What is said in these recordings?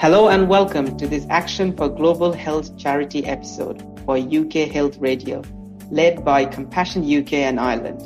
Hello and welcome to this Action for Global Health charity episode for UK Health Radio, led by Compassion UK and Ireland.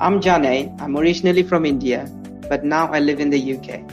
I'm Jane. I'm originally from India, but now I live in the UK.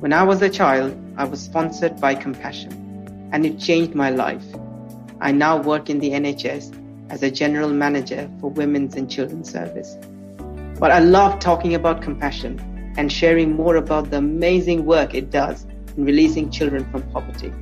When I was a child, I was sponsored by Compassion, and it changed my life. I now work in the NHS as a general manager for Women's and Children's Service. But I love talking about compassion and sharing more about the amazing work it does in releasing children from poverty.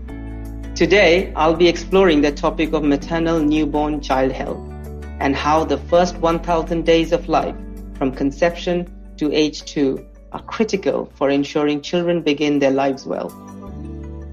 Today, I'll be exploring the topic of maternal newborn child health and how the first 1000 days of life from conception to age 2 are critical for ensuring children begin their lives well.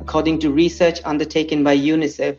According to research undertaken by UNICEF,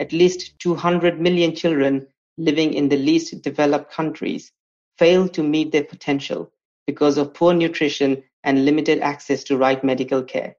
at least 200 million children living in the least developed countries fail to meet their potential because of poor nutrition and limited access to right medical care.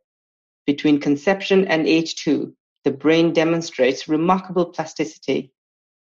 Between conception and age two, the brain demonstrates remarkable plasticity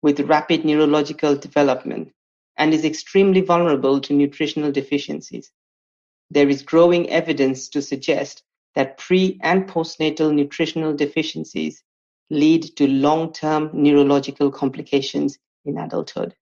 with rapid neurological development and is extremely vulnerable to nutritional deficiencies. There is growing evidence to suggest that pre and postnatal nutritional deficiencies lead to long-term neurological complications in adulthood.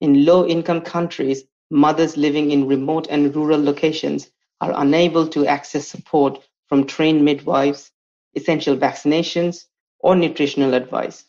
In low-income countries, mothers living in remote and rural locations are unable to access support from trained midwives, essential vaccinations, or nutritional advice.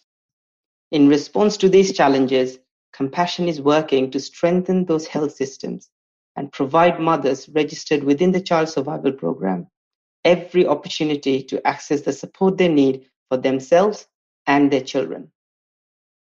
In response to these challenges, Compassion is working to strengthen those health systems and provide mothers registered within the Child Survival Program every opportunity to access the support they need for themselves and their children.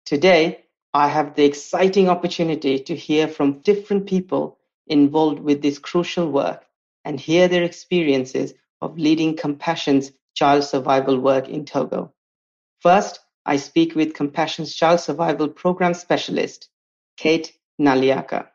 Today, I have the exciting opportunity to hear from different people involved with this crucial work and hear their experiences of leading Compassion's child survival work in Togo. First, I speak with Compassion's Child Survival Program Specialist, Kate Naliaka.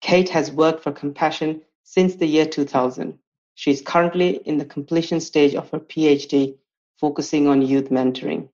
Kate has worked for Compassion since the year 2000. She is currently in the completion stage of her PhD, focusing on youth mentoring.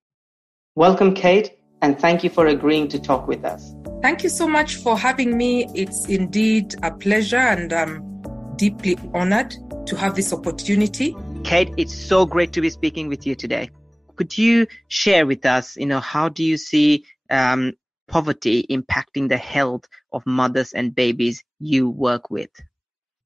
Welcome, Kate, and thank you for agreeing to talk with us. Thank you so much for having me. It's indeed a pleasure, and I'm deeply honored to have this opportunity. Kate, it's so great to be speaking with you today. Could you share with us, you know, how do you see um, poverty impacting the health of mothers and babies you work with?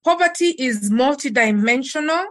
Poverty is multidimensional,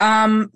um,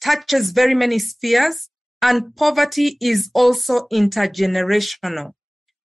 touches very many spheres, and poverty is also intergenerational,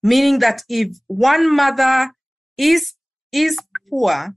meaning that if one mother is is poor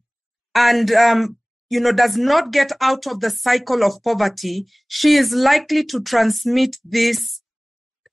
and um, you know, does not get out of the cycle of poverty, she is likely to transmit this,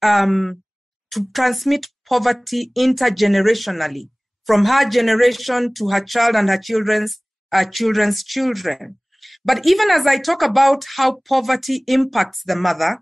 um, to transmit poverty intergenerationally from her generation to her child and her children's uh, children's children. But even as I talk about how poverty impacts the mother,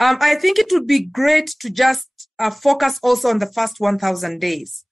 um, I think it would be great to just uh, focus also on the first 1,000 days.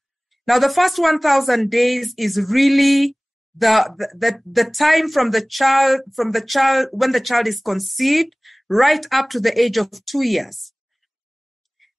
Now, the first 1,000 days is really the, the, the time from the child, from the child, when the child is conceived, right up to the age of two years.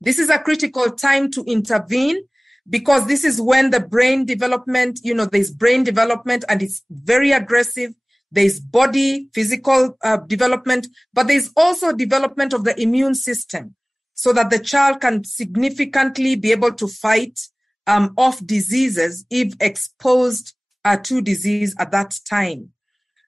This is a critical time to intervene because this is when the brain development, you know, there's brain development and it's very aggressive. There's body, physical uh, development, but there's also development of the immune system so that the child can significantly be able to fight um, off diseases if exposed uh, to disease at that time.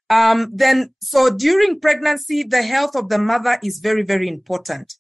Um, then, so during pregnancy, the health of the mother is very, very important.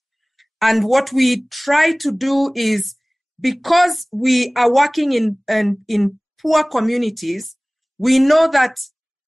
And what we try to do is because we are working in, in, in poor communities, we know that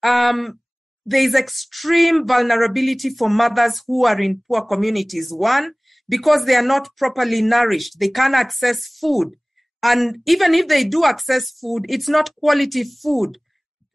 um, there is extreme vulnerability for mothers who are in poor communities. One, because they are not properly nourished, they can't access food. And even if they do access food, it's not quality food,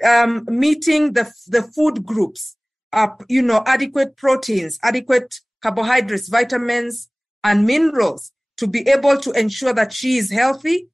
um, meeting the, the food groups, uh, you know, adequate proteins, adequate carbohydrates, vitamins, and minerals to be able to ensure that she is healthy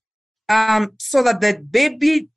um, so that the baby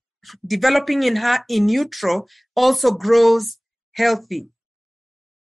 developing in her in utero also grows healthy.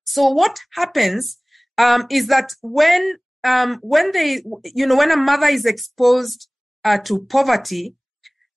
So what happens um, is that when um, when they, you know, when a mother is exposed uh, to poverty,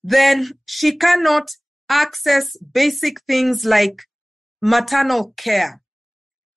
then she cannot access basic things like maternal care.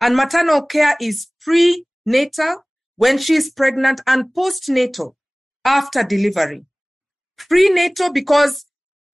And maternal care is prenatal when she is pregnant and postnatal after delivery. Prenatal because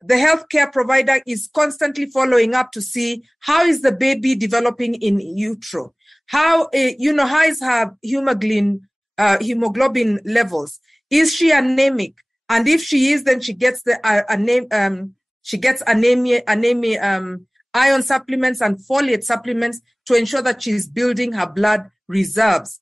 the healthcare provider is constantly following up to see how is the baby developing in utero how uh, you know how is her hemoglobin uh, hemoglobin levels is she anemic and if she is then she gets the uh, anem- um, she gets anemia anemia um, iron supplements and folate supplements to ensure that she's building her blood reserves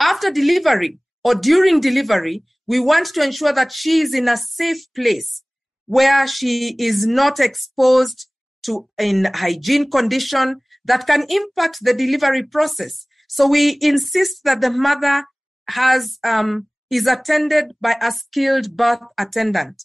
after delivery or during delivery we want to ensure that she is in a safe place where she is not exposed to in hygiene condition that can impact the delivery process. So we insist that the mother has um, is attended by a skilled birth attendant.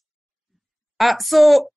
Uh, so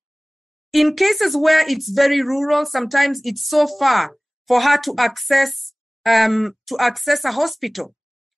in cases where it's very rural, sometimes it's so far for her to access um, to access a hospital.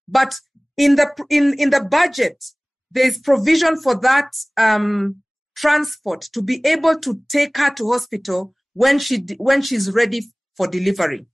But in the in in the budget, there's provision for that um, transport to be able to take her to hospital when she when she's ready for delivery.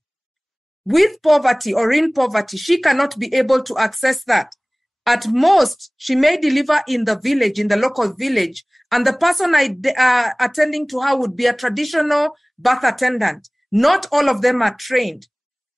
With poverty or in poverty, she cannot be able to access that. At most, she may deliver in the village, in the local village, and the person I, uh, attending to her would be a traditional birth attendant. Not all of them are trained.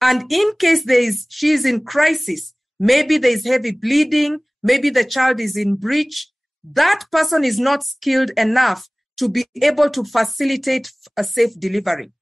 And in case there is, she is in crisis, maybe there is heavy bleeding, maybe the child is in breach, that person is not skilled enough to be able to facilitate a safe delivery.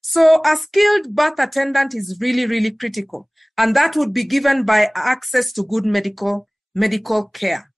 So a skilled birth attendant is really, really critical. And that would be given by access to good medical, medical care.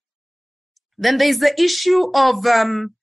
Then there is the issue of um,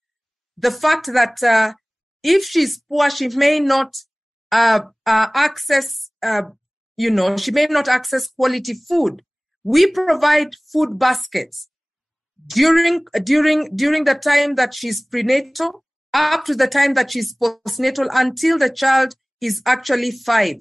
the fact that uh, if she's poor, she may not uh, uh, access, uh, you know, she may not access quality food. We provide food baskets during during during the time that she's prenatal up to the time that she's postnatal until the child is actually five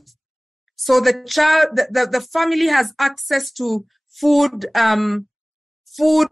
so the child the, the, the family has access to food um, food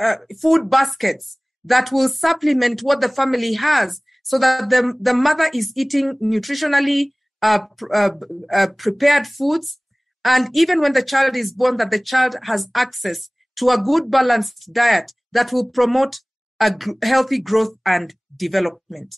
uh, food baskets that will supplement what the family has so that the, the mother is eating nutritionally uh, uh, uh prepared foods and even when the child is born that the child has access to a good balanced diet that will promote a healthy growth and development.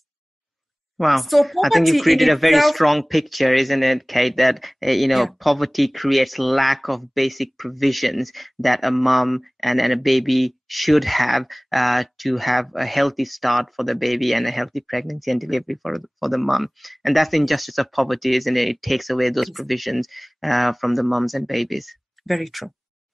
Wow. So I think you created a very strong picture, isn't it, Kate? That, uh, you know, yeah. poverty creates lack of basic provisions that a mom and, and a baby should have uh, to have a healthy start for the baby and a healthy pregnancy and delivery for, for the mom. And that's the injustice of poverty, isn't it? It takes away those provisions uh, from the moms and babies. Very true.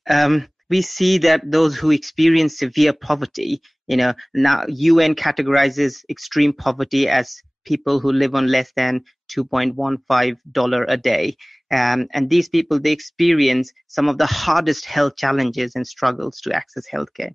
Um, we see that those who experience severe poverty, you know, now UN categorizes extreme poverty as people who live on less than $2.15 a day. Um, and these people, they experience some of the hardest health challenges and struggles to access healthcare.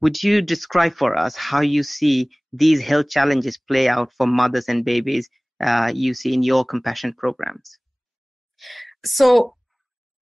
Would you describe for us how you see these health challenges play out for mothers and babies uh, you see in your compassion programs? So,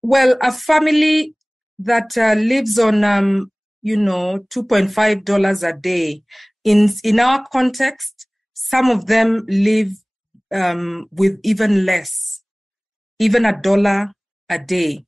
well, a family that uh, lives on, um, you know, $2.5 a day. In, in our context, some of them live um, with even less, even a dollar a day,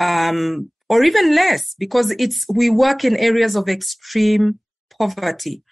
um, or even less, because it's we work in areas of extreme poverty,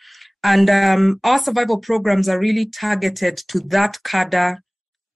and um, our survival programs are really targeted to that cadre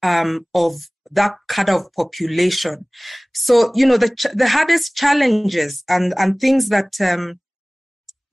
um, of that kind of population. So, you know, the, ch- the hardest challenges and, and things that um,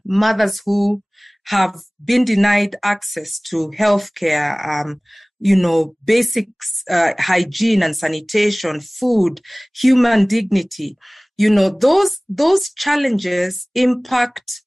mothers who have been denied access to healthcare, um, you know, basics, uh, hygiene and sanitation, food, human dignity, you know, those, those challenges impact,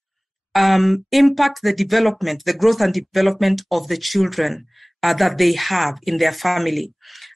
um, impact the development, the growth and development of the children uh, that they have in their family.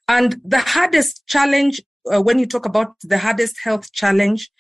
And the hardest challenge, uh, when you talk about the hardest health challenge,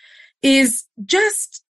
is just,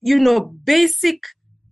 you know, basic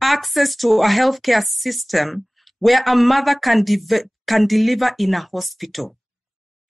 access to a healthcare system where a mother can, de- can deliver in a hospital.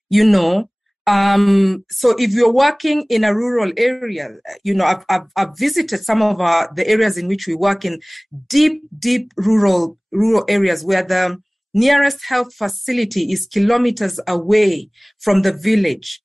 You know, um, so if you're working in a rural area, you know, I've, I've, I've, visited some of our, the areas in which we work in deep, deep rural, rural areas where the, nearest health facility is kilometers away from the village.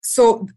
So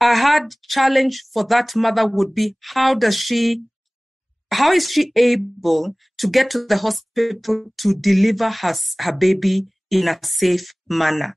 a hard challenge for that mother would be how does she how is she able to get to the hospital to deliver her, her baby in a safe manner?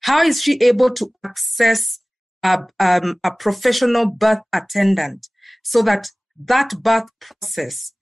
How is she able to access a, um, a professional birth attendant so that that birth process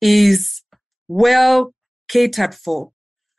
is well catered for?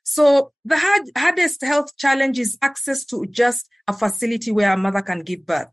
So the hard, hardest health challenge is access to just a facility where a mother can give birth.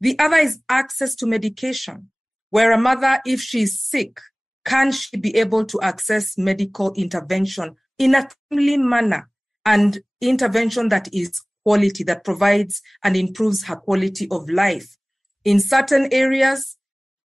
The other is access to medication, where a mother, if she's sick, can she be able to access medical intervention in a timely manner and intervention that is quality, that provides and improves her quality of life? In certain areas,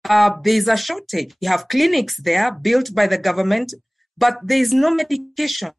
uh, there's a shortage. You have clinics there built by the government, but there is no medication.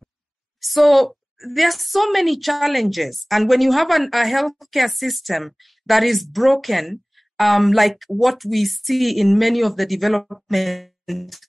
So there are so many challenges. And when you have an, a healthcare system that is broken, um, like what we see in many of the development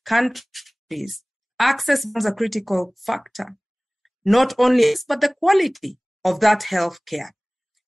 countries, access is a critical factor. Not only, but the quality of that healthcare.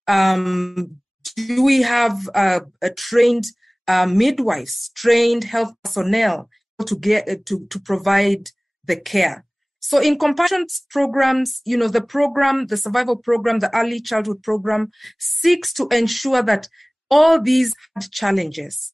Um, do we have uh, a trained uh, midwives, trained health personnel to get to, to provide the care? So in compassion programs, you know, the program, the survival program, the early childhood program seeks to ensure that all these challenges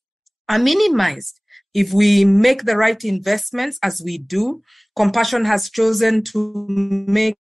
are minimized. If we make the right investments as we do, Compassion has chosen to make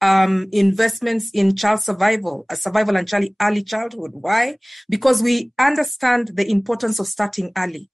um, investments in child survival, uh, survival and child, early childhood. Why? Because we understand the importance of starting early.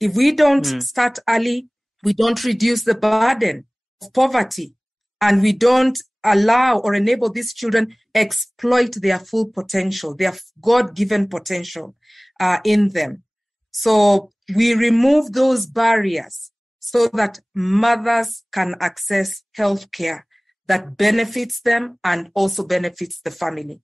If we don't mm. start early, we don't reduce the burden of poverty and we don't allow or enable these children exploit their full potential, their God-given potential uh, in them. So we remove those barriers so that mothers can access health care that benefits them and also benefits the family.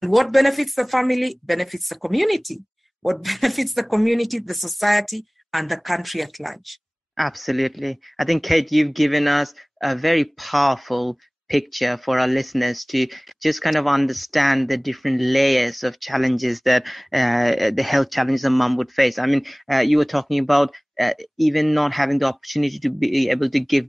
And what benefits the family benefits the community. What benefits the community, the society, and the country at large. Absolutely. I think, Kate, you've given us a very powerful picture for our listeners to just kind of understand the different layers of challenges that uh, the health challenges a mom would face. I mean, uh, you were talking about uh, even not having the opportunity to be able to give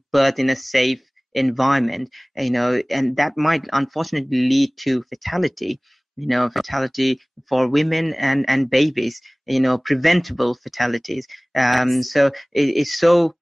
birth in a safe environment, you know, and that might unfortunately lead to fatality you know fatality for women and and babies you know preventable fatalities. Um so it, it's so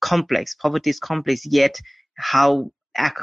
complex. Poverty is complex yet how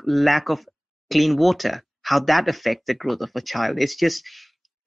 lack of clean water how that affects the growth of a child it's just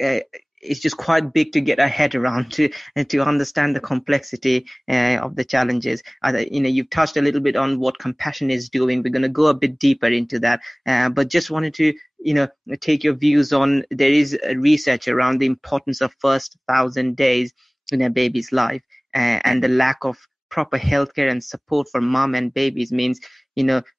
uh, it's just quite big to get our head around to to understand the complexity uh, of the challenges. Uh, you know, you've touched a little bit on what compassion is doing. We're going to go a bit deeper into that, uh, but just wanted to you know take your views on there is research around the importance of first thousand days in a baby's life and the lack of proper healthcare and support for mom and babies means you know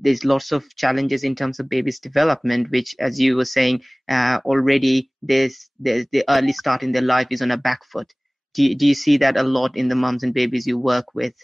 there's lots of challenges in terms of baby's development which as you were saying uh, already there's, there's the early start in their life is on a back foot do you, do you see that a lot in the moms and babies you work with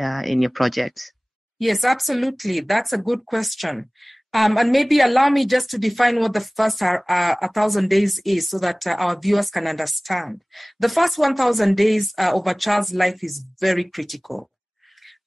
uh, in your projects yes absolutely that's a good question um, and maybe allow me just to define what the first uh, a thousand days is so that uh, our viewers can understand. The first 1,000 days uh, of a child's life is very critical.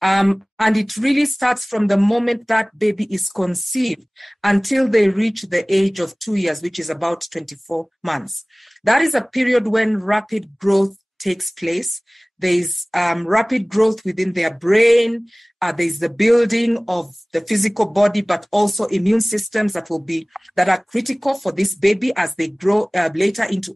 Um, and it really starts from the moment that baby is conceived until they reach the age of two years, which is about 24 months. That is a period when rapid growth takes place. There's um, rapid growth within their brain. Uh, there's the building of the physical body, but also immune systems that will be that are critical for this baby as they grow uh, later into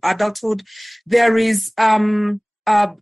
adulthood. There is um, uh,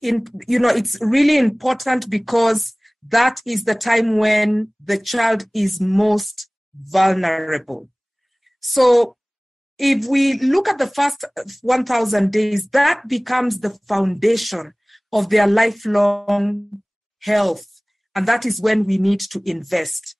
in you know it's really important because that is the time when the child is most vulnerable. So if we look at the first 1000 days that becomes the foundation of their lifelong health. And that is when we need to invest.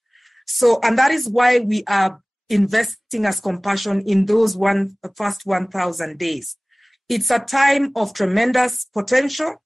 So and that is why we are investing as compassion in those one first 1000 days. It's a time of tremendous potential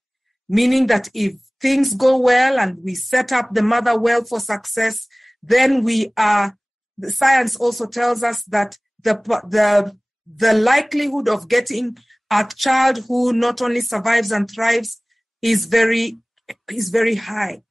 meaning that if things go well and we set up the mother well for success, then we are, the science also tells us that the, the, the likelihood of getting a child who not only survives and thrives is very, is very high.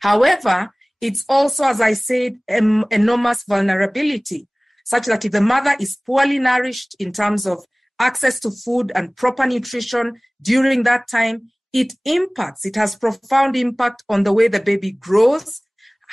However, it's also, as I said, em- enormous vulnerability, such that if the mother is poorly nourished in terms of access to food and proper nutrition during that time, it impacts, it has profound impact on the way the baby grows,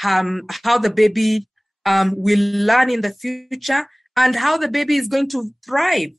um, how the baby um, will learn in the future, and how the baby is going to thrive,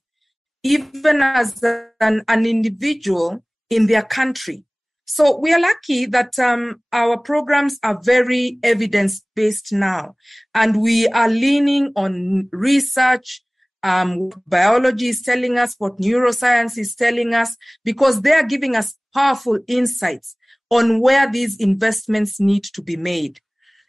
even as an, an individual in their country. So we are lucky that um, our programs are very evidence based now, and we are leaning on research. Um, biology is telling us what neuroscience is telling us because they are giving us powerful insights on where these investments need to be made.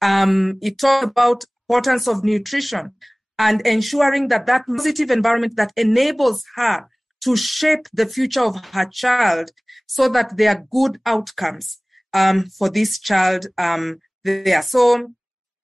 Um, it talks about importance of nutrition and ensuring that that positive environment that enables her to shape the future of her child so that there are good outcomes um, for this child um, there. So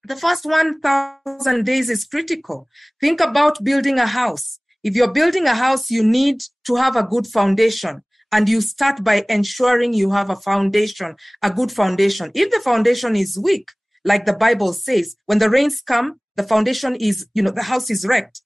the first 1,000 days is critical. Think about building a house. If you're building a house, you need to have a good foundation. And you start by ensuring you have a foundation, a good foundation. If the foundation is weak, like the Bible says, when the rains come, the foundation is, you know, the house is wrecked.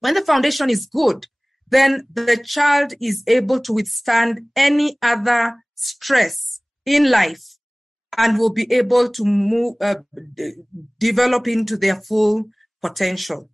When the foundation is good, then the child is able to withstand any other stress in life and will be able to move, uh, d- develop into their full potential.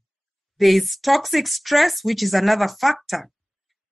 There is toxic stress, which is another factor.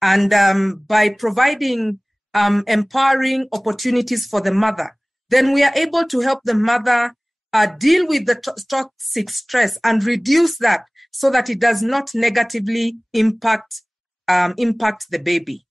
And um, by providing um, empowering opportunities for the mother, then we are able to help the mother uh, deal with the to- toxic stress and reduce that so that it does not negatively impact um, impact the baby.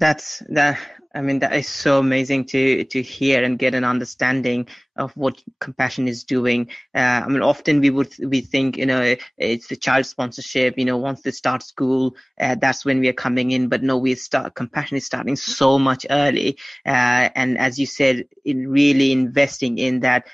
That's that. I mean, that is so amazing to to hear and get an understanding of what compassion is doing. Uh, I mean, often we would we think, you know, it's the child sponsorship. You know, once they start school, uh, that's when we are coming in. But no, we start compassion is starting so much early. Uh, and as you said, in really investing in that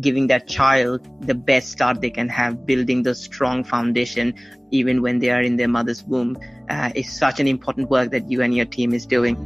giving that child the best start they can have, building the strong foundation even when they are in their mother's womb, uh, is such an important work that you and your team is doing.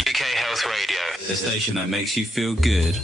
UK Health Radio, the station that makes you feel good.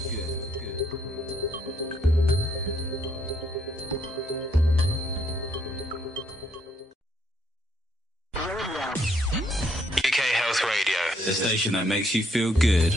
UK Health Radio, the station that makes you feel good.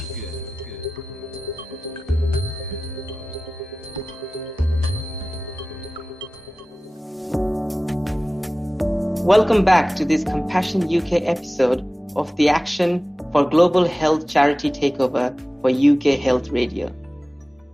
Welcome back to this Compassion UK episode of the Action for Global Health Charity Takeover for UK Health Radio.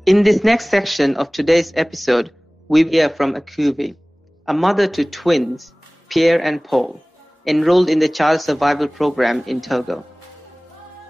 In this next section of today's episode, we hear from Akuvi, a mother to twins, Pierre and Paul, enrolled in the Child Survival Program in Togo.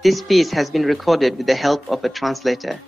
This piece has been recorded with the help of a translator,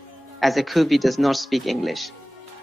as Akuvi does not speak English.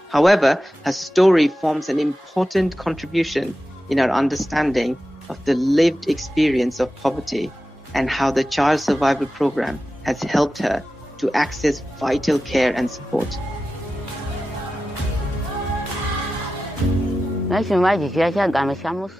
However, her story forms an important contribution in our understanding of the lived experience of poverty and how the Child Survival Program has helped her to access vital care and support.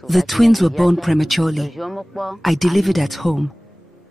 The twins were born prematurely. I delivered at home,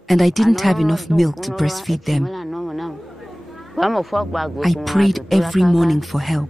and I didn't have enough milk to breastfeed them. I prayed every morning for help.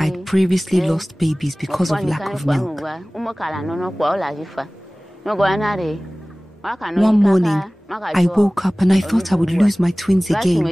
I'd previously eh? lost babies because of lack of milk. One morning, I woke up and I thought I would lose my twins again.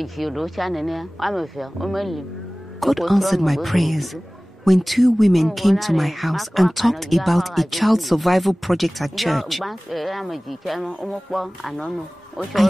God answered my prayers when two women came to my house and talked about a child survival project at church. I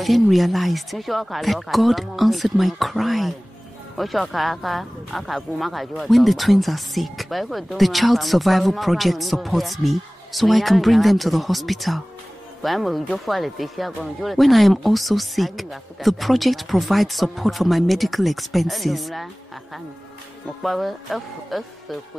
then realized that God answered my cry. When the twins are sick, the Child Survival Project supports me so I can bring them to the hospital. When I am also sick, the project provides support for my medical expenses.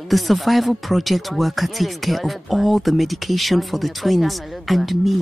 The Survival Project worker takes care of all the medication for the twins and me.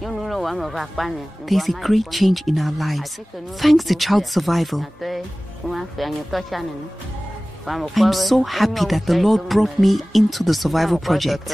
There's a great change in our lives. Thanks to child survival. I'm so happy that the Lord brought me into the survival project.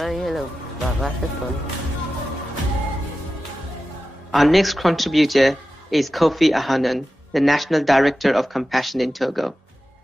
Our next contributor is Kofi Ahanon, the National Director of Compassion in Togo.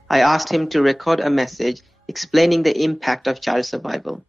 I asked him to record a message explaining the impact of child survival.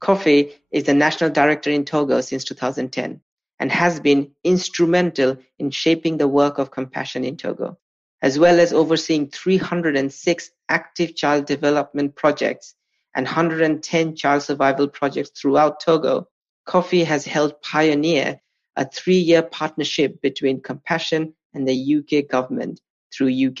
Kofi is the National Director in Togo since 2010 and has been instrumental in shaping the work of Compassion in Togo, as well as overseeing 306 active child development projects and 110 child survival projects throughout Togo. Kofi has helped pioneer a three-year partnership between Compassion and the UK government through UK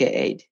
Aid,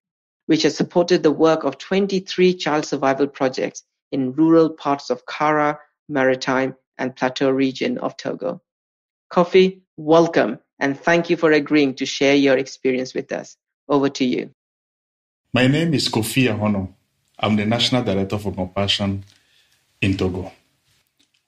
which has supported the work of 23 child survival projects in rural parts of Kara, Maritime, and Plateau region of Togo. Kofi, welcome, and thank you for agreeing to share your experience with us. Over to you. My name is Kofi Ahanon. I'm the National Director for Compassion in Togo.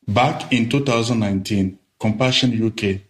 Back in 2019, Compassion UK,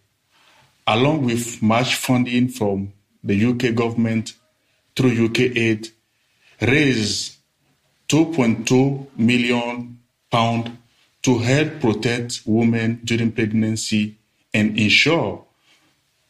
along with much funding from the UK government through UK Aid, raised 2.2 million pound to help protect women during pregnancy and ensure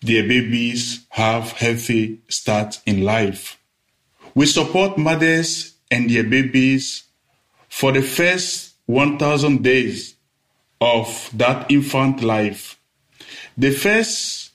their babies have healthy start in life. We support mothers and their babies for the first 1000 days of that infant life. The first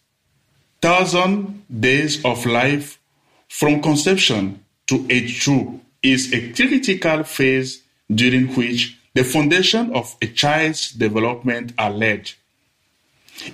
1000 days of life from conception to age 2 is a critical phase during which the foundation of a child's development are laid.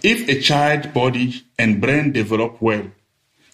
If a child's body and brain develop well,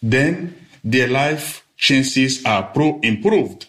then their life chances are pro- improved.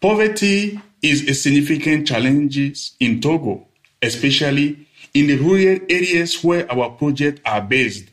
Poverty is a significant challenge in Togo, especially in the rural areas where our projects are based.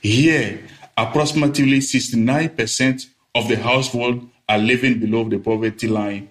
Here, approximately 69% of the households are living below the poverty line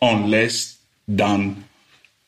on less than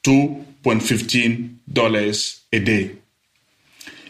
$2.15 a day.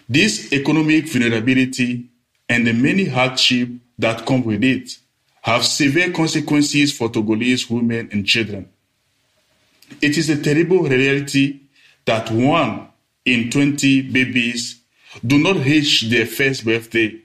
This economic vulnerability and the many hardships that come with it have severe consequences for Togolese women and children. It is a terrible reality that one in 20 babies do not reach their first birthday,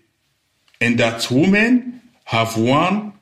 and that women have one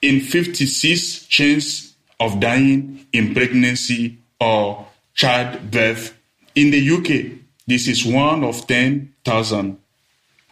in 56 chance of dying in pregnancy or childbirth. In the UK, this is one of 10,000.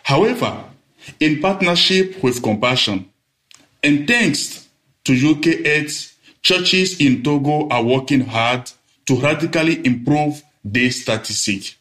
However, in partnership with Compassion, and thanks to UK Aid's, churches in Togo are working hard to radically improve their statistics.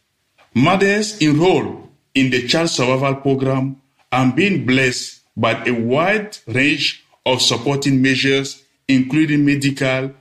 Mothers enrolled in the child survival program are being blessed by a wide range of supporting measures, including medical,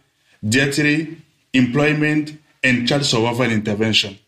dietary, employment, and child survival intervention.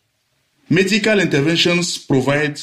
Medical interventions provide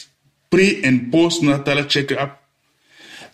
pre and postnatal checkup,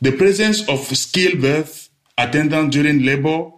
the presence of skilled birth attendant during labor,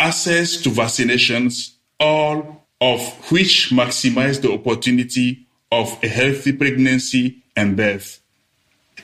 access to vaccinations, all of which maximize the opportunity of a healthy pregnancy and birth.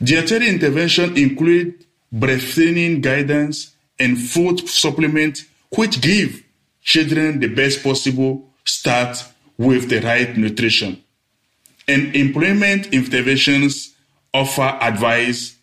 Dietary intervention include breastfeeding guidance and food supplement which give children the best possible start with the right nutrition. And employment interventions offer advice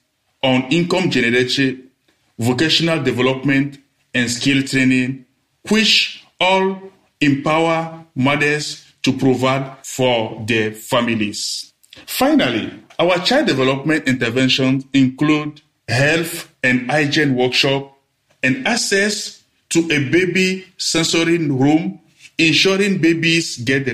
on income generation, vocational development, and skill training, which all empower mothers to provide for their families. Finally, our child development interventions include health and hygiene workshop and access to a baby sensory room, ensuring babies get the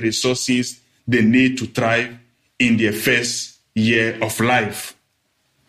resources they need to thrive in their first year of life.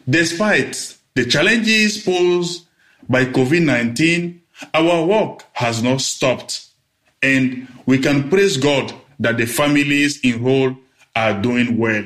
Despite the challenges posed by COVID 19, our work has not stopped, and we can praise God that the families enrolled are doing well.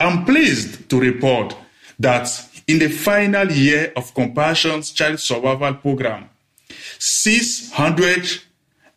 I'm pleased to report that in the final year of Compassion's Child Survival Program,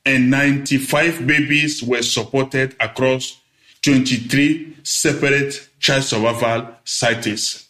695 babies were supported across 23 separate child survival sites.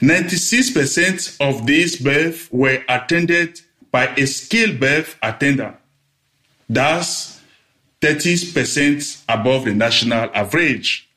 96% of these births were attended by a skilled birth attendant. Thus, 30% above the national average.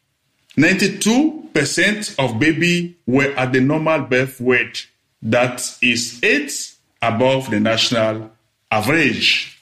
92% of babies were at the normal birth weight, that is 8 above the national average.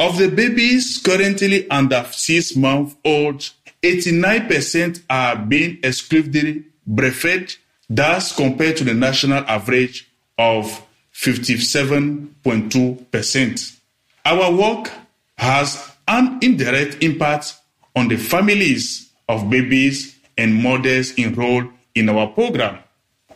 Of the babies currently under 6 months old, 89% are being exclusively breastfed, thus compared to the national average of 57.2%. Our work has an indirect impact on the families of babies and mothers enrolled in our program.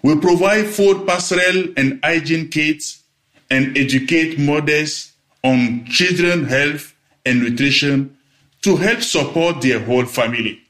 We provide food pastoral and hygiene kits and educate mothers on children health and nutrition to help support their whole family.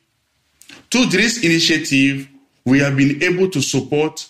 Through this initiative, we have been able to support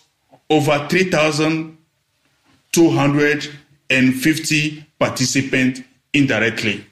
over 3,250 participants indirectly.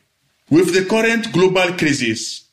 With the current global crisis,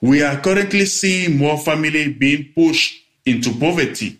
we are currently seeing more families being pushed into poverty.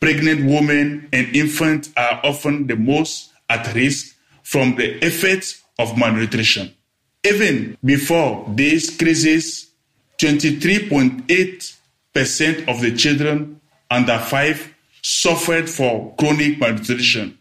Pregnant women and infants are often the most at risk from the effects of malnutrition. Even before this crisis, 23.8% of the children under 5 suffered for chronic malnutrition,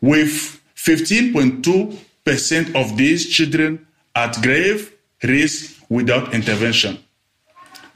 with 15.2% of these children at grave risk without intervention.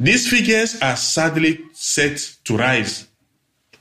These figures are sadly set to rise.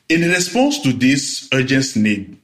In response to this urgent need,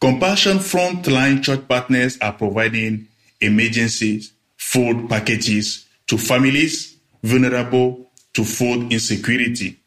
Compassion Frontline Church partners are providing emergency food packages to families vulnerable to food insecurity.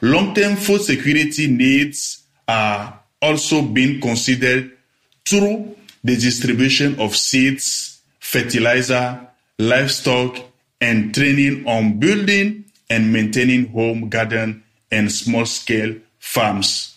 Long term food security needs are also being considered through the distribution of seeds, fertilizer, livestock, and training on building and maintaining home garden and small scale farms.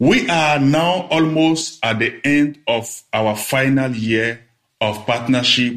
We are now almost at the end of our final year of partnership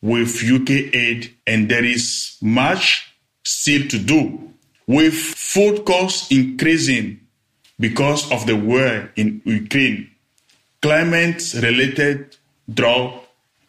with UK Aid, and there is much still to do. With food costs increasing because of the war in Ukraine, climate related drought,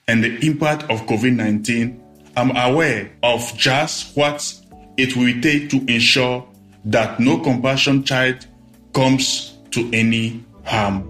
and the impact of COVID 19, I'm aware of just what it will take to ensure that no compassion child comes to any harm.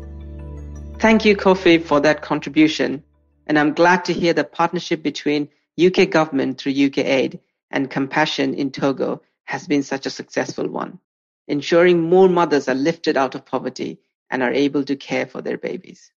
Thank you, Kofi, for that contribution. And I'm glad to hear the partnership between UK government through UK Aid and Compassion in Togo has been such a successful one, ensuring more mothers are lifted out of poverty and are able to care for their babies.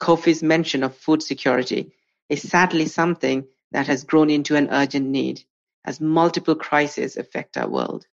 Kofi's mention of food security is sadly something that has grown into an urgent need as multiple crises affect our world.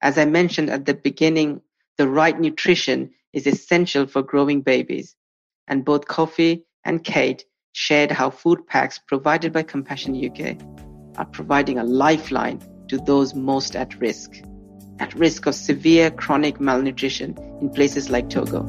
As I mentioned at the beginning the right nutrition is essential for growing babies, and both Kofi and Kate shared how food packs provided by Compassion UK are providing a lifeline to those most at risk, at risk of severe chronic malnutrition in places like Togo.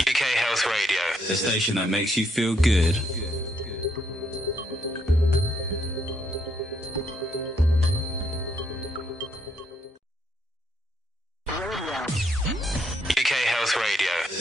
UK Health Radio, the station that makes you feel good.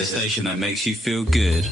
The station that makes you feel good.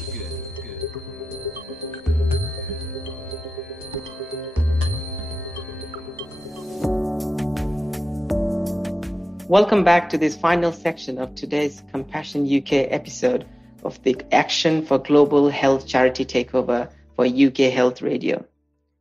Welcome back to this final section of today's Compassion UK episode of the Action for Global Health Charity Takeover for UK Health Radio.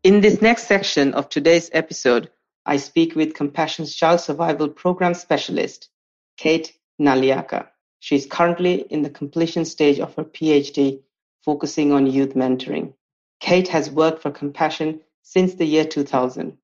In this next section of today's episode, I speak with Compassion's Child Survival Program Specialist, Kate Naliaka. She is currently in the completion stage of her PhD, focusing on youth mentoring. Kate has worked for Compassion since the year 2000.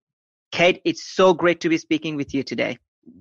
Kate, it's so great to be speaking with you today.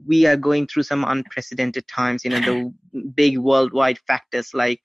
We are going through some unprecedented times, you know, the big worldwide factors like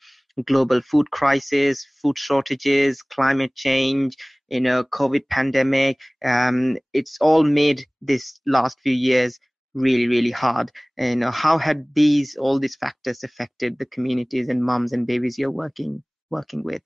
global food crisis, food shortages, climate change, you know, COVID pandemic. Um, it's all made this last few years really really hard and uh, how had these all these factors affected the communities and moms and babies you're working working with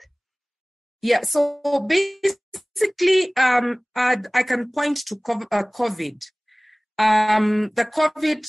yeah so basically, um, I can point to COVID. Uh, um, the COVID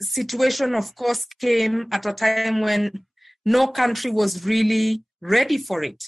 situation, of course, came at a time when no country was really ready for it.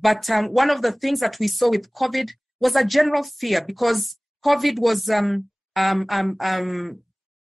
But um, one of the things that we saw with COVID was a general fear because COVID was um, um, um,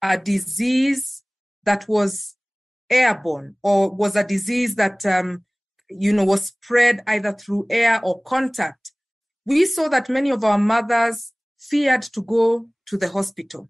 a disease that was airborne or was a disease that um, you know was spread either through air or contact. We saw that many of our mothers feared to go to the hospital.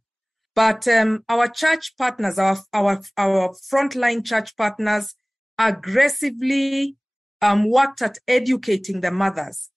But um, our church partners, our, our, our frontline church partners, aggressively um, worked at educating the mothers.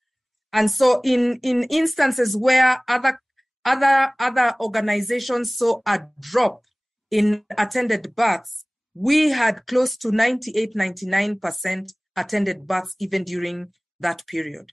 And so in, in instances where other, other, other organizations saw a drop in attended births, we had close to 98, 99% attended births even during that period.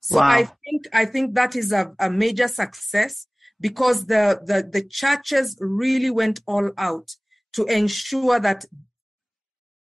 So wow. I think I think that is a, a major success because the, the, the churches really went all out to ensure that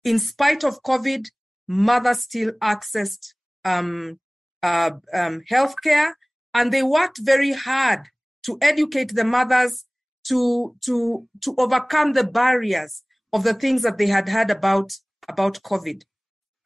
in spite of COVID, mothers still accessed um, uh, um, healthcare, and they worked very hard to educate the mothers to to to overcome the barriers of the things that they had heard about about COVID.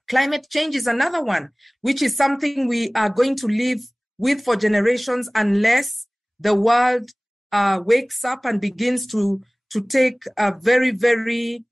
Climate change is another one, which is something we are going to live with for generations unless the world uh, wakes up and begins to to take very very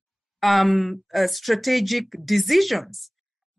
um, uh, strategic decisions.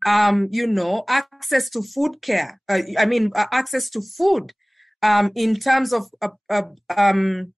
Um, you know, access to food care. Uh, I mean, uh, access to food um, in terms of uh, um,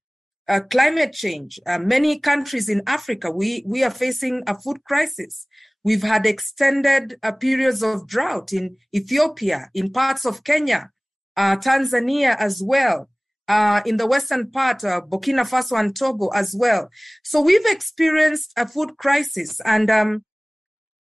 climate change. many countries in Africa, we we are facing a food crisis. We've had extended periods of drought in Ethiopia, in parts of Kenya, Tanzania as well uh, in the western part, uh, Burkina Faso and Togo as well. So we've experienced a food crisis, and um,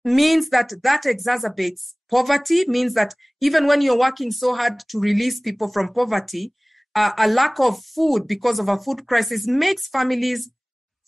means that that exacerbates poverty. Means that even when you're working so hard to release people from poverty, uh, a lack of food because of a food crisis makes families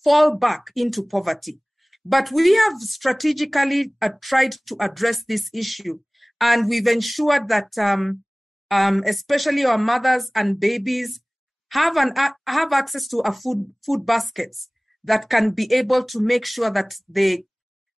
fall back into poverty. But we have strategically uh, tried to address this issue, and we've ensured that. Um, um, especially our mothers and babies, have an uh, have access to a food food baskets that can be able to make sure that they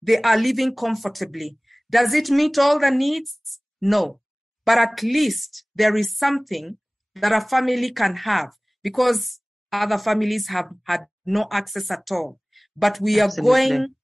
they are living comfortably. Does it meet all the needs? No, but at least there is something that a family can have because other families have had no access at all. But we Absolutely. are going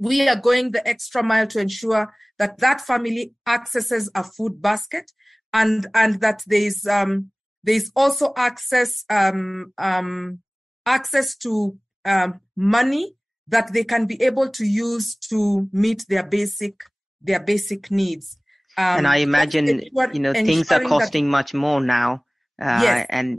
we are going the extra mile to ensure that that family accesses a food basket and and that there is um, there's also access um, um, access to um, money that they can be able to use to meet their basic their basic needs. and I imagine you know things are costing that, much more now, uh, yes. and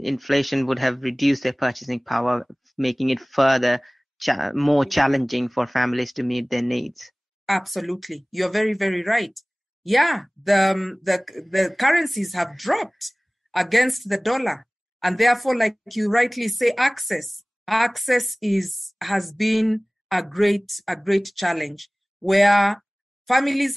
inflation would have reduced their purchasing power, making it further cha- more challenging for families to meet their needs. Absolutely, you're very very right yeah, the, um, the, the currencies have dropped against the dollar. And therefore, like you rightly say, access, access is, has been a great, a great challenge where families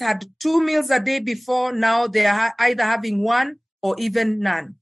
had two meals a day before. Now they are either having one or even none.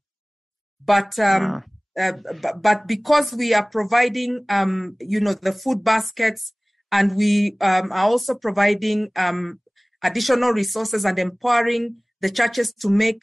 But, um, uh, but, but because we are providing, um, you know, the food baskets and we um, are also providing um, additional resources and empowering the churches to make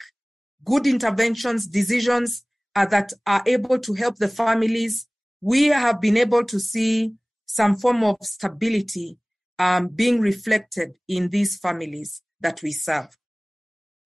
good interventions, decisions uh, that are able to help the families, we have been able to see some form of stability um, being reflected in these families that we serve.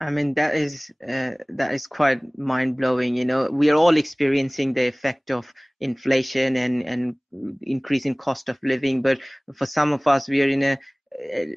I mean that is uh, that is quite mind blowing. You know, we are all experiencing the effect of inflation and and increasing cost of living, but for some of us, we are in a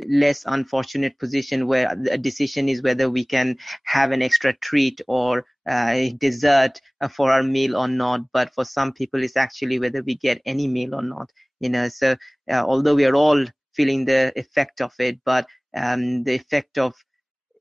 less unfortunate position where a decision is whether we can have an extra treat or uh, dessert uh, for our meal or not. But for some people it's actually whether we get any meal or not you know. So uh, although we are all feeling the effect of it but um, the effect of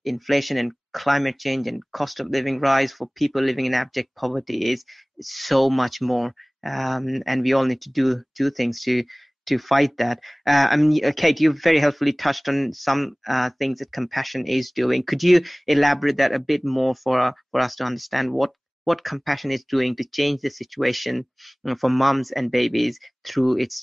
inflation and climate change and cost of living rise for people living in abject poverty is so much more um, and we all need to do do things to to fight that. Uh, I mean, uh, Kate, you very helpfully touched on some uh, things that Compassion is doing. Could you elaborate that a bit more for for us to understand what what Compassion is doing to change the situation you know, for moms and babies through its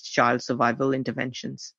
child survival interventions?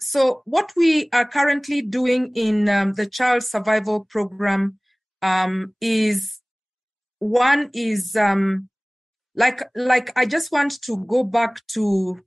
So, what we are currently doing in um, the child survival program um, is one is um, like like I just want to go back to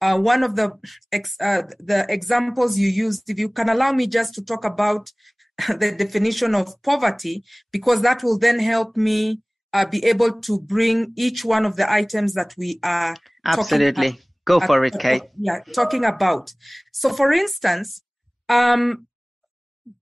uh, one of the ex, uh, the examples you used. If you can allow me just to talk about the definition of poverty, because that will then help me uh, be able to bring each one of the items that we are absolutely go for it, Kate. Yeah, talking about. So, for instance, um,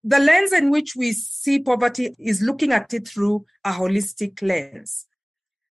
the lens in which we see poverty is looking at it through a holistic lens.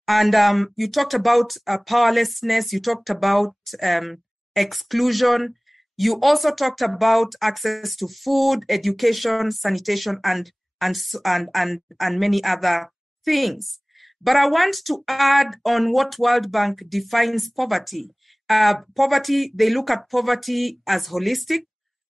And um, you talked about uh, powerlessness, you talked about um, exclusion, you also talked about access to food, education, sanitation, and and and and, and many other things. But I want to add on what World Bank defines poverty. Uh, poverty, they look at poverty as holistic,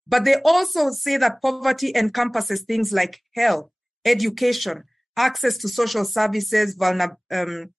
but they also say that poverty encompasses things like health, education, access to social services, vulner, um,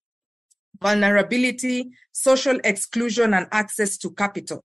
vulnerability, social exclusion, and access to capital.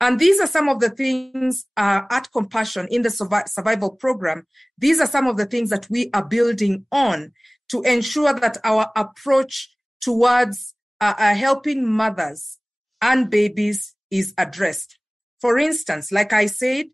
And these are some of the things uh, at Compassion in the survival program. These are some of the things that we are building on to ensure that our approach towards uh, uh, helping mothers and babies is addressed. For instance, like I said,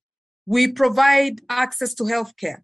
we provide access to healthcare.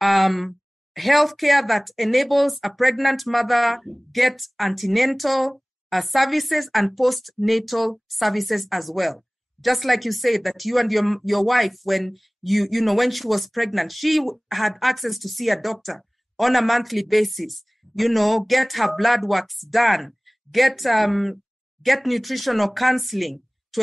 Um, healthcare that enables a pregnant mother get antenatal uh, services and postnatal services as well. Just like you said that you and your your wife, when you you know when she was pregnant, she had access to see a doctor on a monthly basis. You know, get her blood works done, get um, get nutritional counseling to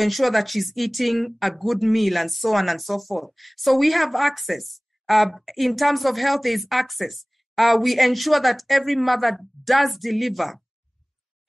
ensure that she's eating a good meal and so on and so forth. So we have access. Uh, in terms of health, is access. Uh, we ensure that every mother does deliver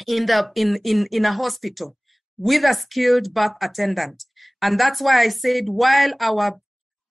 in the in, in in a hospital with a skilled birth attendant, and that's why I said while our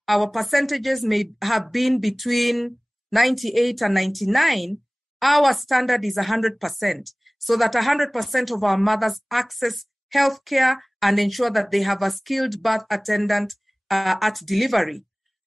our percentages may have been between 98 and 99, our standard is 100%, so that 100% of our mothers access healthcare and ensure that they have a skilled birth attendant uh, at delivery.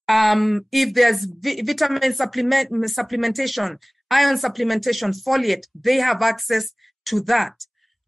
Um, if there's vi- vitamin supplement, supplementation, iron supplementation, folate, they have access to that.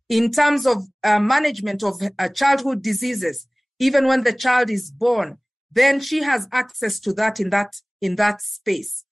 In terms of uh, management of uh, childhood diseases, even when the child is born, then she has access to that in that in that space.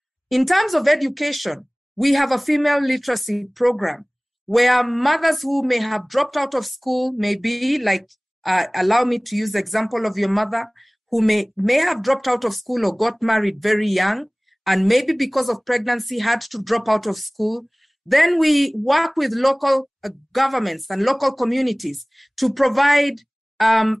In terms of education, we have a female literacy program where mothers who may have dropped out of school, maybe like, uh, allow me to use the example of your mother, who may, may have dropped out of school or got married very young, and maybe because of pregnancy had to drop out of school. Then we work with local uh, governments and local communities to provide um,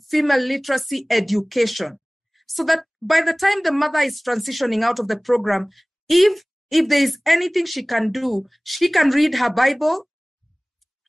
female literacy education so that by the time the mother is transitioning out of the program, if if there is anything she can do, she can read her Bible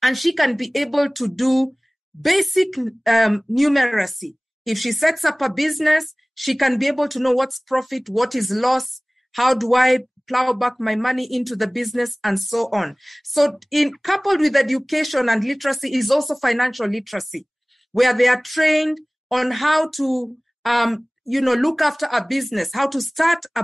and she can be able to do basic um, numeracy. If she sets up a business, she can be able to know what's profit, what is loss, how do I plow back my money into the business, and so on. So, in coupled with education and literacy is also financial literacy, where they are trained on how to um, you know look after a business how to start a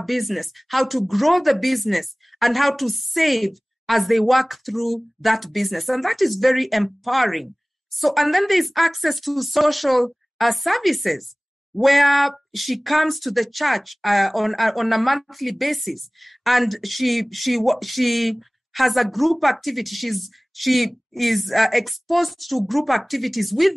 business how to grow the business and how to save as they work through that business and that is very empowering so and then there's access to social uh, services where she comes to the church uh, on uh, on a monthly basis and she she she has a group activity she's she is uh, exposed to group activities with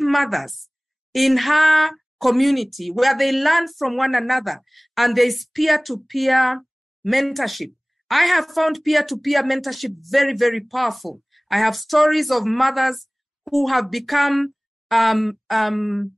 mothers in her community where they learn from one another and there's peer to peer mentorship. I have found peer to peer mentorship very, very powerful. I have stories of mothers who have become, um, um,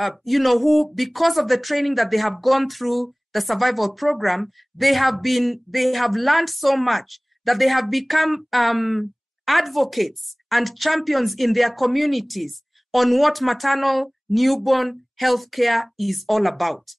uh, you know, who, because of the training that they have gone through the survival program, they have been, they have learned so much that they have become um, advocates and champions in their communities on what maternal newborn healthcare is all about.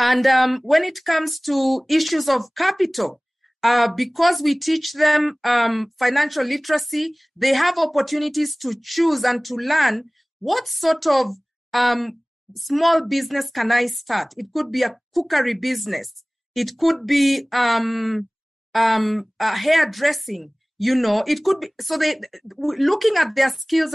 And um, when it comes to issues of capital, uh, because we teach them um, financial literacy, they have opportunities to choose and to learn what sort of um, small business can I start. It could be a cookery business. It could be um, um, hairdressing. You know, it could be so they looking at their skills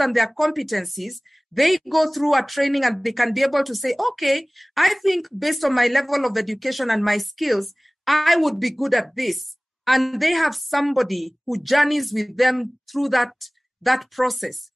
and their competencies. They go through a training and they can be able to say, okay, I think based on my level of education and my skills, I would be good at this. And they have somebody who journeys with them through that, that process.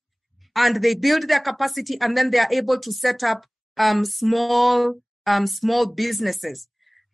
And they build their capacity and then they are able to set up um, small, um, small businesses.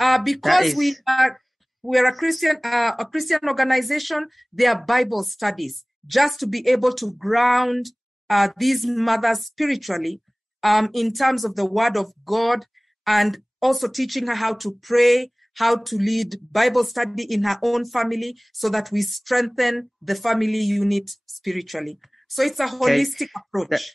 Uh, because is... we are we're a Christian uh, a Christian organization, there are Bible studies just to be able to ground uh, these mothers spiritually um, in terms of the word of God and also teaching her how to pray how to lead Bible study in her own family so that we strengthen the family unit spiritually. So it's a holistic okay. approach.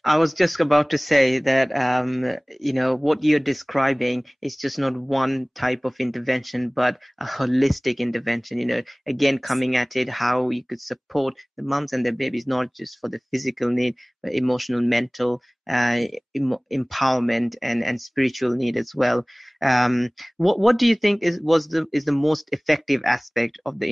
I was just about to say that, um, you know, what you're describing is just not one type of intervention, but a holistic intervention, you know, again, coming at it, how you could support the moms and their babies, not just for the physical need, but emotional, mental, uh, em- empowerment and, and spiritual need as well. Um, what, what do you think is, was the, is the most effective aspect of the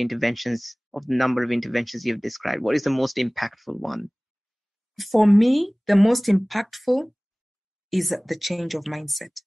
interventions, of the number of interventions you've described? What is the most impactful one? for me, the most impactful is the change of mindset.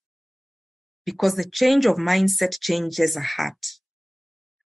Because the change of mindset changes a heart.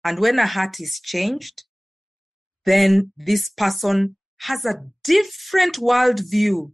And when a heart is changed, then this person has a different worldview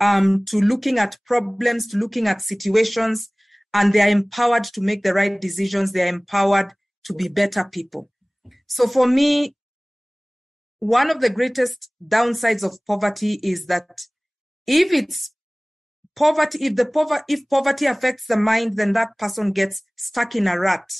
um, to looking at problems, to looking at situations, and they are empowered to make the right decisions. They are empowered to be better people. So for me, one of the greatest downsides of poverty is that if it's poverty, if the poverty, if poverty affects the mind, then that person gets stuck in a rut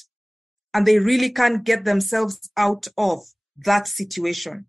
and they really can't get themselves out of that situation.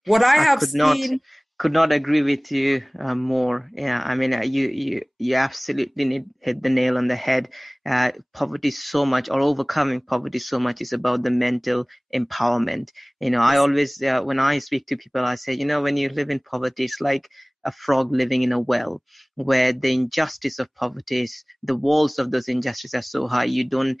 What I, I have seen not, could not agree with you uh, more. Yeah, I mean, uh, you you you absolutely need, hit the nail on the head. Uh, poverty so much, or overcoming poverty so much, is about the mental empowerment. You know, I always uh, when I speak to people, I say, you know, when you live in poverty, it's like a frog living in a well, where the injustice of poverty is the walls of those injustices are so high, you don't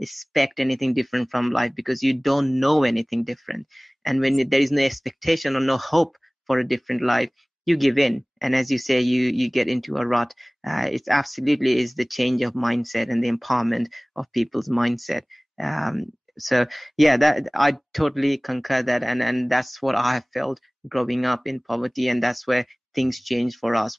expect anything different from life because you don't know anything different. And when there is no expectation or no hope for a different life you give in. And as you say you you get into a rut. Uh, it's absolutely is the change of mindset and the empowerment of people's mindset. Um, so yeah that i totally concur that. And and that's what i have felt growing up in poverty. And that's where things changed for us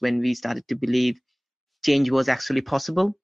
when we started to believe change was actually possible.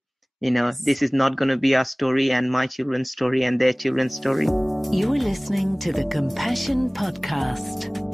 You know this is not going to be our story and my children's story and their children's story. You are listening to the compassion podcast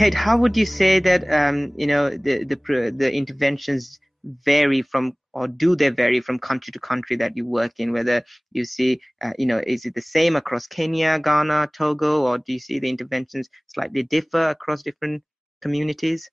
Kate, how would you say that um, you know the the the interventions vary from or do they vary from country to country that you work in? Whether you see uh, you know is it the same across kenya ghana togo or do you see the interventions slightly differ across different communities?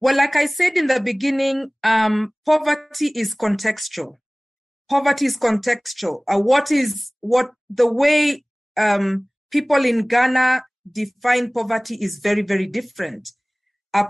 Well like i said in the beginning um, poverty is contextual. Poverty is contextual. Uh, what is what the way um, people in ghana define poverty is very, very different.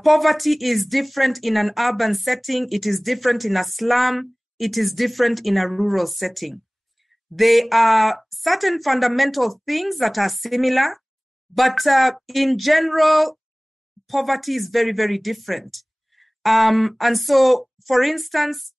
Poverty is different in an urban setting, it is different in a slum, it is different in a rural setting. There are certain fundamental things that are similar, but uh, in general, poverty is very, very different. Um, and so, for instance,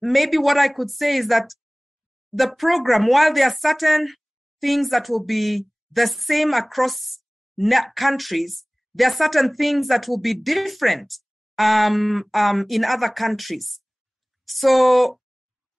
maybe what I could say is that the program, while there are certain things that will be the same across countries, there are certain things that will be different um, um, in other countries. So,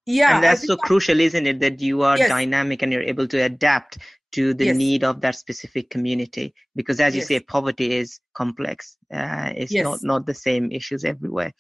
yeah. And that's so crucial, isn't it? That you are yes. dynamic and you're able to adapt to the yes. need of that specific community. Because as you yes. say, poverty is complex. Uh, it's not, not the same issues everywhere.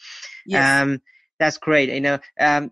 Um, that's great. You know, um,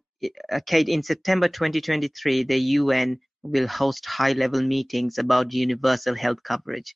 uh, Kate, in September 2023, the UN will host high level meetings about universal health coverage.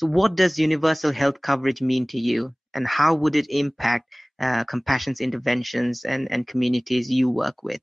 So, what does universal health coverage mean to you, and how would it impact uh, compassion's interventions and, and communities you work with?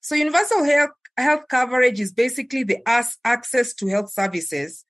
So, universal health, health coverage is basically the access to health services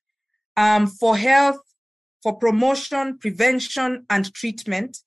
um, for health, for promotion, prevention, and treatment,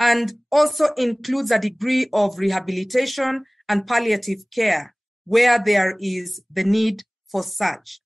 and also includes a degree of rehabilitation and palliative care where there is the need for such.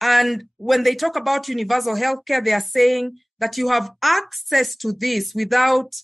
And when they talk about universal healthcare, they are saying that you have access to this without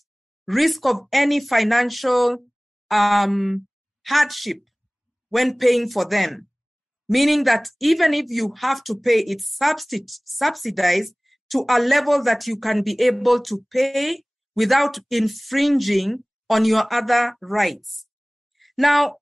risk of any financial um, hardship when paying for them. Meaning that even if you have to pay, it's subsidized to a level that you can be able to pay without infringing on your other rights. Now,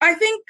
I think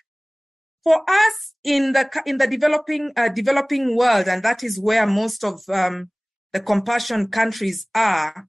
for us in the in the developing uh, developing world, and that is where most of um, the compassion countries are.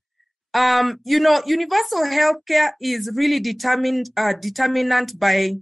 Um, you know, universal healthcare is really determined uh, determinant by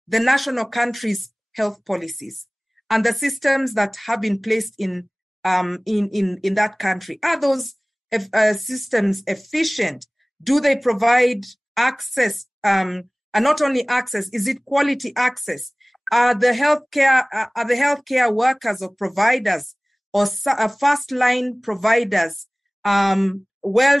the national country's health policies and the systems that have been placed in um, in in in that country. Are those uh, systems efficient? Do they provide access? Um, and not only access, is it quality access? Are the healthcare are the healthcare workers or providers or uh, first line providers um, well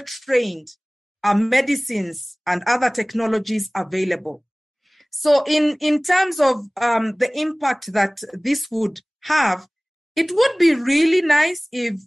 trained are medicines and other technologies available? So in in terms of um, the impact that this would have it would be really nice if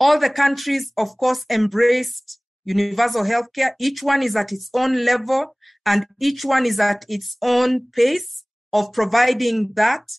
all the countries of course embraced universal healthcare. Each one is at its own level and each one is at its own pace of providing that.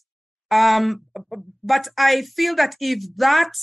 Um, but I feel that if that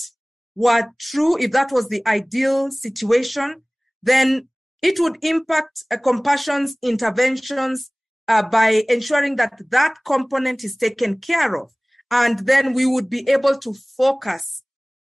were true, if that was the ideal situation, then it would impact a compassion's interventions uh, by ensuring that that component is taken care of. And then we would be able to focus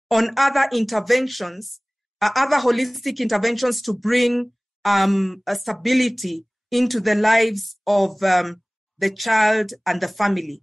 on other interventions, uh, other holistic interventions to bring um, stability into the lives of um, the child, and the family.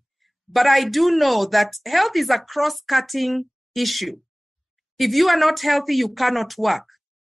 But I do know that health is a cross cutting issue. If you are not healthy, you cannot work.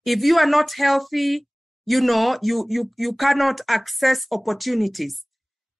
If you are not healthy, you know, you, you, you cannot access opportunities.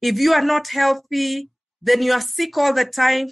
If you are not healthy, then you are sick all the time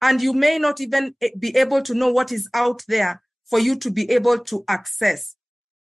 and you may not even eh, be able to know what is out there for you to be able to access.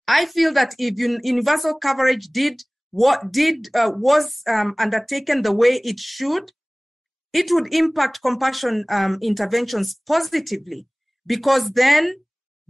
I feel that if universal coverage did what did uh, was um, undertaken the way it should, it would impact compassion um, interventions positively. Because then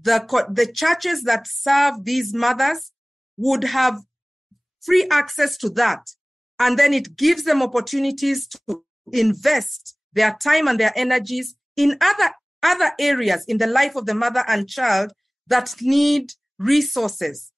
the the churches that serve these mothers would have free access to that. And then it gives them opportunities to invest their time and their energies in other other areas in the life of the mother and child that need resources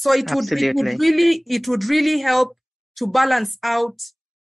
so it would, it would really it would really help to balance out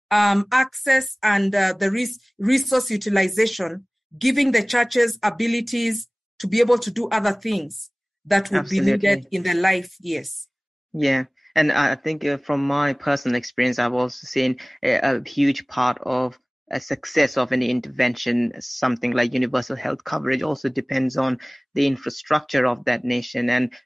um, access and uh, the res- resource utilization, giving the churches abilities to be able to do other things that would Absolutely. be needed in their life. Yes. Yeah. And I think uh, from my personal experience, I've also seen a, a huge part of a success of any intervention, something like universal health coverage, also depends on the infrastructure of that nation and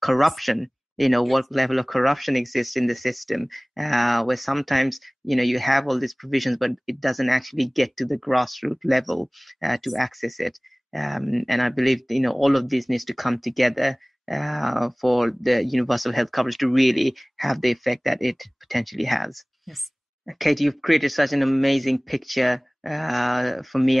corruption you know what level of corruption exists in the system uh, where sometimes you know you have all these provisions but it doesn't actually get to the grassroots level uh, to access it. Um, and i believe you know all of this needs to come together uh, for the universal health coverage to really have the effect that it potentially has. Yes. Kate, you've created such an amazing picture uh, for me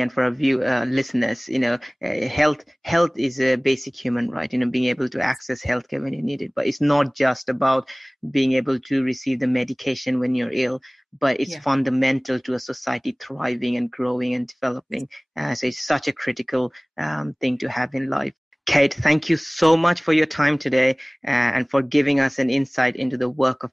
and for our view uh, listeners. You know, uh, health health is a basic human right. You know, being able to access healthcare when you need it, but it's not just about being able to receive the medication when you're ill, but it's yeah. fundamental to a society thriving and growing and developing. Uh, so it's such a critical um, thing to have in life. Kate, thank you so much for your time today uh, and for giving us an insight into the work of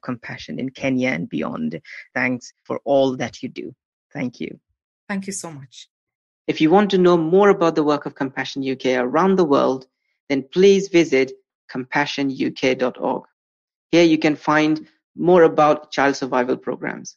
compassion in Kenya and beyond. Thanks for all that you do. Thank you. Thank you so much. If you want to know more about the work of Compassion UK around the world, then please visit compassionuk.org. Here you can find more about child survival programs.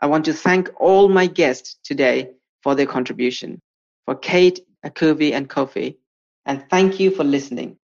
I want to thank all my guests today for their contribution. For Kate, Akuvi, and Kofi, and thank you for listening.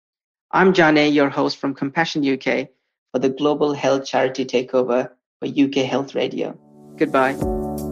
I'm Jane, your host from Compassion UK for the Global Health Charity Takeover for UK Health Radio. Goodbye.